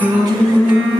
Mm-hmm.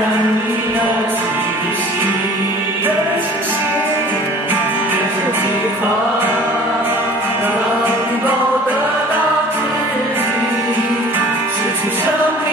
让你的清醒，变成依靠，能够得到知己，失去生命。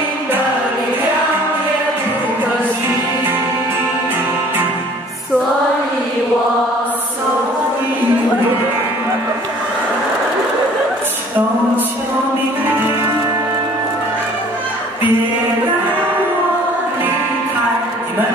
们。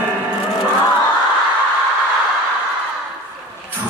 除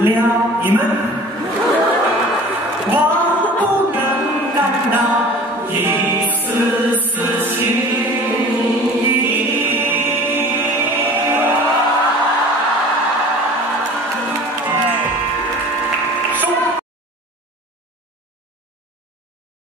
了你们，我。